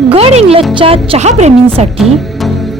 गड इंग्लजच्या चहाप्रेमींसाठी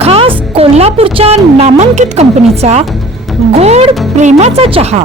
खास कोल्हापूरच्या नामांकित कंपनीचा गोड प्रेमाचा चहा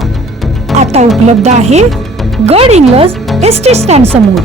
आता उपलब्ध आहे गड इंग्लज एस टी स्टँड समोर.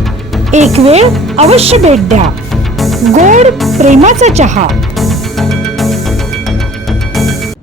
एक वेळ अवश्य भेट द्या. गोड प्रेमाचा चहा.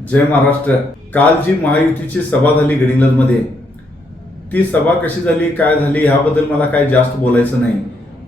जय महाराष्ट्र. काल जी महायुतीची सभा झाली गडिंग्लजमध्ये ती सभा कशी झाली काय झाली ह्याबद्दल मला काय जास्त बोलायचं नाही.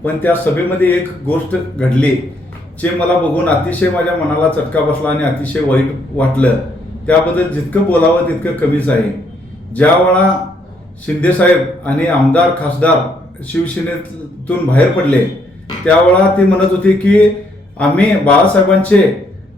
पण त्या सभेमध्ये एक गोष्ट घडली जे मला बघून अतिशय माझ्या मनाला चटका बसला आणि अतिशय वाईट वाटलं. त्याबद्दल जितकं बोलावं तितकं कमीच आहे. ज्या वेळा शिंदेसाहेब आणि आमदार खासदार शिवसेनेतून बाहेर पडले त्यावेळा ते म्हणत होते की आम्ही बाळासाहेबांचे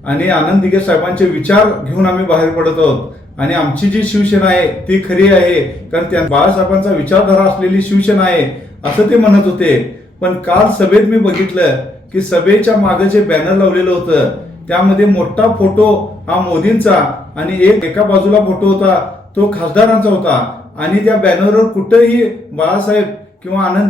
आणि आनंद दिगे साहेबांचे विचार घेऊन आम्ही बाहेर पडत आहोत आणि आमची जी शिवसेना आहे ती खरी आहे कारण त्या बाळासाहेबांचा विचारधारा असलेली शिवसेना आहे असं ते म्हणत होते. पण काल सभेत मी बघितलं की सभेच्या मागे जे बॅनर लावलेलं होतं त्यामध्ये मोठा फोटो हा मोदींचा आणि एक एका बाजूला फोटो होता तो खासदारांचा होता. आणि त्या बॅनरवर कुठंही बाळासाहेब किंवा आनंद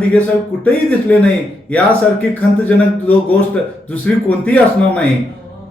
दिघे साहेब कुठेही दिसले नाही यासारखी खंतजनक जो गोष्ट दुसरी कोणतीही असणार नाही.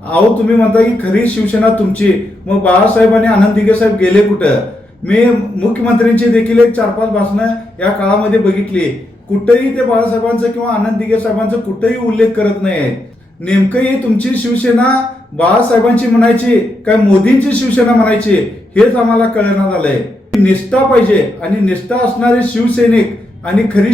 अहो तुम्ही म्हणता की खरी शिवसेना तुमची मग बाळासाहेब आणि आनंद दिघे साहेब गेले कुठं? मी मुख्यमंत्र्यांची देखील एक चार पाच भाषणं या काळामध्ये बघितली. कुठेही ते बाळासाहेबांचं किंवा आनंद दिगे साहेबांचं कुठेही उल्लेख करत नाही नेमकं ही तुमची शिवसेना बाळासाहेबांची म्हणायची काय मोदींची शिवसेना म्हणायची हेच आम्हाला कळण्यात आलंय निष्ठा पाहिजे आणि निष्ठा असणारे शिवसैनिक आणि खरी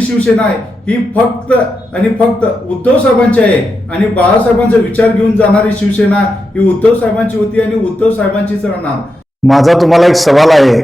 शिवसेना आहे ही फक्त आणि फक्त उद्धव साहेबांची आहे. आणि बाळासाहेबांचा विचार घेऊन जाणारी शिवसेना ही उद्धव साहेबांची होती आणि उद्धव साहेबांचीच राहणार. माझा तुम्हाला एक सवाल आहे.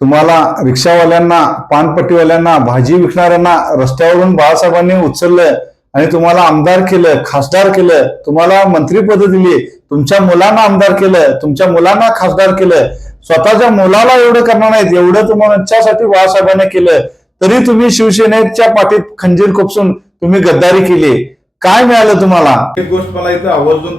तुम्हाला रिक्षावाल्यांना पानपट्टीवाल्यांना भाजी विकणाऱ्यांना रस्त्यावरून बाळासाहेबांनी उचललं आणि तुम्हाला आमदार केलं खासदार केलं तुम्हाला मंत्रीपद दिली तुमच्या मुलांना आमदार केलं तुमच्या मुलांना खासदार केलं स्वतःच्या मुलाला एवढं करणार नाहीत एवढं तुमच्यासाठी बाळासाहेबांनी केलं तरी तुम्ही शिवसेनेच्या पाठीत खंजीर खोपसून तुम्ही गद्दारी केली. काय मिळालं तुम्हाला? एक गोष्ट मला इथं आवर्जून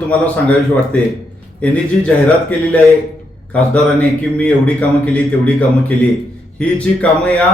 तुम्हाला सांगायची वाटते. यांनी जी जाहिरात केलेली आहे खासदाराने की मी एवढी कामं केली तेवढी कामं केली. ही जी कामं या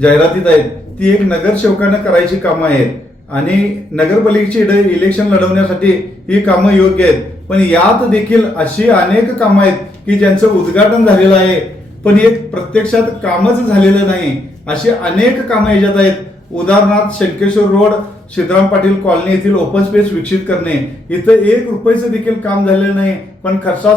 जाहिरातीत आहेत ती एक नगरसेवकानं करायची कामं आहेत. आणि नगरपालिकेची इलेक्शन लढवण्यासाठी ही कामं योग्य आहेत. पण यात देखील अशी अनेक कामं आहेत की ज्यांचं उद्घाटन झालेलं आहे. पण एक प्रत्यक्षात कामच झालेलं नाही. अशी अनेक कामं याच्यात आहेत. उदाहरणार्थ शंकेश्वर रोड सिद्धराम पाटील कॉलनी येथील ओपन स्पेस विकसित करणे. इथं एक रुपयाचं देखील काम झालेलं नाही. पण खर्चात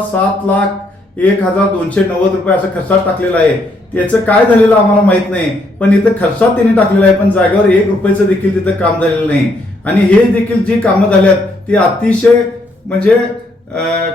सात लाख एक हजार दोनशे नव्वद रुपये असं खर्चात टाकलेलं आहे. त्याचं काय झालेलं आम्हाला माहीत नाही. पण इथं खर्चात त्यांनी टाकलेलं आहे पण जागेवर एक रुपयाचं देखील तिथं काम झालेलं नाही. आणि हे देखील जी कामं झाल्यात ती अतिशय म्हणजे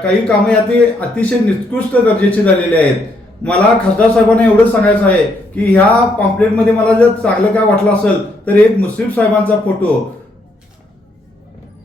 काही कामं याती अतिशय निकृष्ट दर्जाची झालेली आहेत. मला खासदार साहेबांना एवढंच सांगायचं आहे की ह्या पॉम्पलेटमध्ये मला जर चांगलं काय वाटलं असेल तर एक मुस्लिम साहेबांचा फोटो.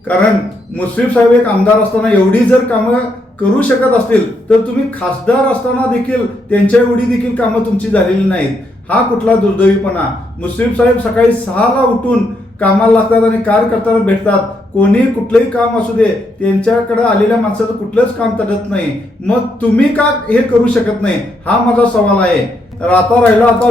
कारण मुस्लिम साहेब एक आमदार असताना एवढी जर कामं करू शकत असतील तर तुम्ही खासदार असताना देखील त्यांच्या एवढी देखील कामं तुमची झालेली नाहीत. हा कुठला दुर्दैवीपणा? मुस्लिम साहेब सकाळी सहाला उठून कामाला लागतात आणि कार्यकर्त्याला भेटतात. कोणी कुठलंही काम असू दे त्यांच्याकडे आलेल्या माणसाचं कुठलंच काम तटत नाही. मग तुम्ही का हे करू शकत नाही? हा माझा सवाल आहे. तर आता राहिला आता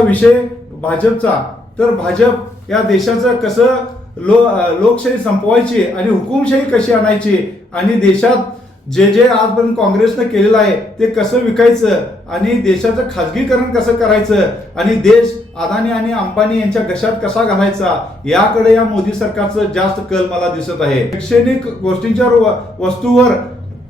विषय भाजपचा. तर भाजप या देशाचं कसं लो लोकशाही संपवायची आणि हुकुमशाही कशी आणायची? आणि देशात जे जे आजपर्यंत काँग्रेसनं केलेलं आहे ते कसं विकायचं आणि देशाचं खाजगीकरण कसं करायचं आणि देश अदानी आणि अंबानी यांच्या घशात कसा घालायचा याकडे या मोदी सरकारचं जास्त कल मला दिसत आहे. शैक्षणिक गोष्टींच्या व- वस्तूवर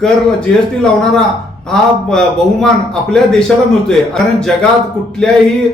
कर जीएसटी लावणारा हा ब- बहुमान आपल्या देशाला मिळतोय. कारण जगात कुठल्याही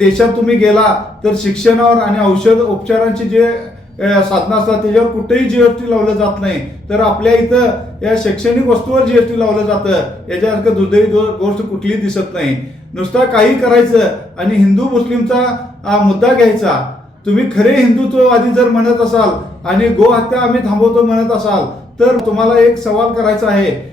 देशात तुम्ही गेला तर शिक्षणावर आणि औषध उपचारांची जे साधनं असतात त्याच्यावर कुठेही जीएसटी लावलं जात नाही. तर आपल्या इथं या शैक्षणिक वस्तूवर जीएसटी लावलं जातं. याच्यासारखं दुर्दैवी गोष्ट कुठली दिसत नाही. नुसता काही करायचं आणि हिंदू मुस्लिमचा मुद्दा घ्यायचा. तुम्ही खरे हिंदुत्ववादी जर म्हणत असाल आणि गो हत्या आम्ही थांबवतो म्हणत असाल तर तुम्हाला एक सवाल करायचा आहे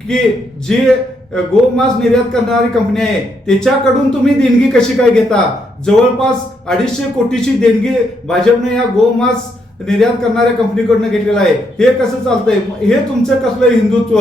की जी गोमांस निर्यात करणारी कंपनी आहे त्याच्याकडून तुम्ही देणगी कशी काय घेता? जवळपास अडीचशे कोटीची देणगी भाजपने या गोमांस निर्यात करणाऱ्या कंपनीकडून घेतलेलं आहे. हे कसं चालतंय? हे तुमचं कसलं हिंदुत्व?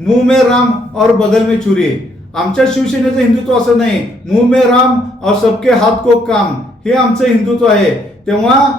मुंह में राम और बगल में चुरी आमच्या शिवसेनेचं हिंदुत्व असं नाही. मुंह में राम और सबके हात को काम. हे आमचं हिंदुत्व आहे. तेव्हा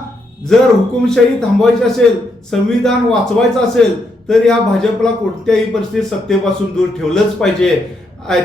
जर हुकुमशाही थांबवायची असेल संविधान वाचवायचं असेल तर या भाजपला कोणत्याही परिस्थितीत सत्तेपासून दूर ठेवलंच पाहिजे.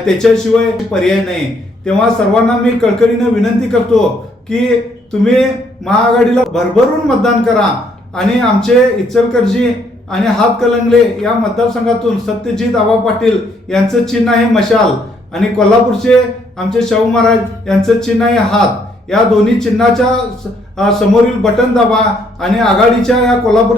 त्याच्याशिवाय पर्याय नाही. तेव्हा सर्वांना मी कळकळीनं विनंती करतो की तुम्ही महाआघाडीला भरभरून मतदान करा आणि आमचे इचलकरजी आणि हात कलंगले या मतदारसंघातून सत्यजित आबा पाटील यांचं चिन्ह आहे मशाल आणि कोल्हापूरचे आमचे शाहू महाराज यांचं चिन्ह आहे हात. या दोन्ही चिन्हाच्या समोरील बटन दाबा आणि आघाडीच्या या कोल्हापूर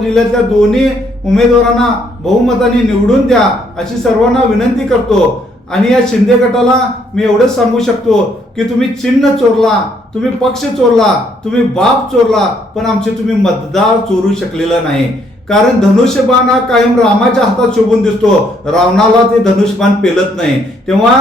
जिल्ह्यातल्या दोन्ही उमेदवारांना बहुमताने निवडून द्या अशी सर्वांना विनंती करतो. आणि या शिंदे गटाला मी एवढंच सांगू शकतो की तुम्ही चिन्ह चोरला तुम्ही पक्ष चोरला तुम्ही बाप चोरला पण आमचे तुम्ही मतदार चोरू शकलेला नाही. कारण धनुष्यबाण हा कायम रामाच्या हातात शोभून दिसतो. रावणाला ते धनुष्यबाण पेलत नाही. तेव्हा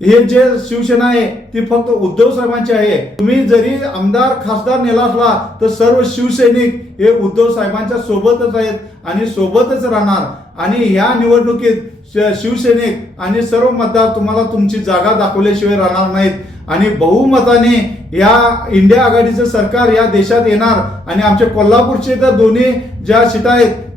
हे जे शिवसेना आहे ती फक्त उद्धव साहेबांची आहे. तुम्ही जरी आमदार खासदार नेला असला तर सर्व शिवसैनिक हे उद्धव साहेबांच्या सोबतच आहेत आणि सोबतच राहणार. आणि ह्या निवडणुकीत श- शिवसैनिक आणि सर्व मतदार तुम्हाला तुमची जागा दाखवल्याशिवाय राहणार नाहीत. आणि बहुमताने या इंडिया आघाडीचं सरकार या देशात येणार आणि आमच्या कोल्हापूरचे तर दोन्ही ज्या सीटा आहेत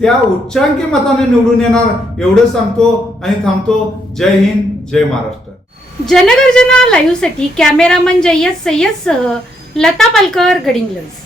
त्या उच्चांकी मताने निवडून येणार एवढं सांगतो आणि थांबतो. जय हिंद जय महाराष्ट्र. जनगर्जना लाईव्हसाठी कॅमेरामन जय्यद सय्यद सह लता पालकर गडिंग्लज.